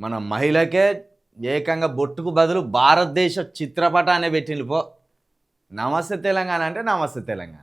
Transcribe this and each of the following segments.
మన మహిళకే ఏకంగా బొట్టుకు బదులు భారతదేశ చిత్రపటాన్ని పెట్టిండు పో. నమస్తే తెలంగాణ అంటే నమస్తే తెలంగాణ.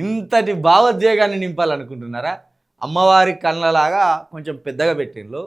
ఇంతటి భావోద్వేగాన్ని నింపాలనుకుంటున్నారా? అమ్మవారి కళ్ళలాగా కొంచెం పెద్దగా పెట్టిండ్రు.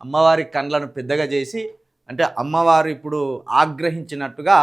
అమ్మవారి కళ్ళను పెద్దగా చేసి అంటే అమ్మవారు ఇప్పుడు ఆగ్రహించినట్టుగా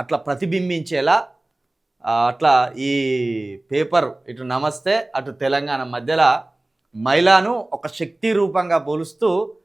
అట్లా ప్రతిబింబించేలా అట్లా ఈ పేపర్ ఇటు నమస్తే అటు తెలంగాణ మధ్యలో మహిళను ఒక శక్తి రూపంగా పోలుస్తూ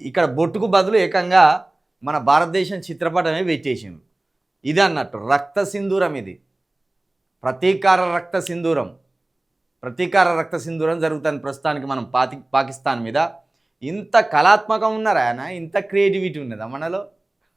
ఇక్కడ బొట్టుకు బదులు ఏకంగా మన భారతదేశం చిత్రపటమే పెట్టేసింది ఇది అన్నట్టు రక్త సింధూరం ఇది. ప్రతీకార రక్త సింధూరం. ప్రతీకార రక్త సింధూరం జరుగుతుంది ప్రస్తుతానికి మనం పాతి పాకిస్తాన్ మీద. ఇంత కళాత్మకం ఉన్నారా ఆయన? ఇంత క్రియేటివిటీ ఉన్నదా మనలో?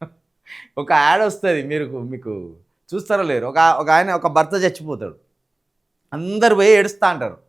ఒక యాడ్ వస్తుంది మీరు మీకు చూస్తారో లేరు? ఒక ఒక ఆయన ఒక భర్త చచ్చిపోతాడు. అందరు పోయి ఏడుస్తూ అంటారు.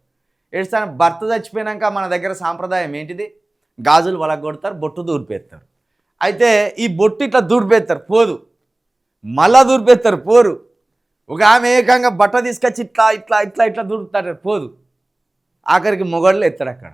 ఏడుస్తాను భర్త చచ్చిపోయినాక మన దగ్గర సాంప్రదాయం ఏంటిది? గాజులు వలగొడతారు బొట్టు దూరిపేస్తారు. అయితే ఈ బొట్టు ఇట్లా దూరిపేస్తారు పోదు. మళ్ళా దూరిపేస్తారు పోరు. ఒక ఆమె ఏకంగా బట్ట తీసుకొచ్చి ఇట్లా ఇట్లా ఇట్లా ఇట్లా దూరుతాడు పోదు. ఆఖరికి మొగళ్ళు ఎత్తాడు అక్కడ.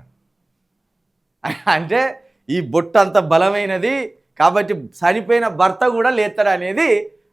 అంటే ఈ బొట్టు అంత బలమైనది కాబట్టి చనిపోయిన భర్త కూడా లేతాడు అనేది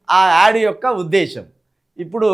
ఆ యాడ్ యొక్క ఉద్దేశం. ఇప్పుడు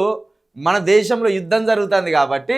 మన దేశంలో యుద్ధం జరుగుతుంది కాబట్టి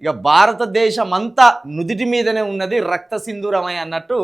ఇక భారతదేశం అంతా నుదిటి మీదనే ఉన్నది రక్త సింధూరమై అన్నట్టు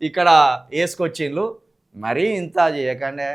ఇక్కడ వేసుకొచ్చిండ్రు మరీ ఇంత చేయకండే.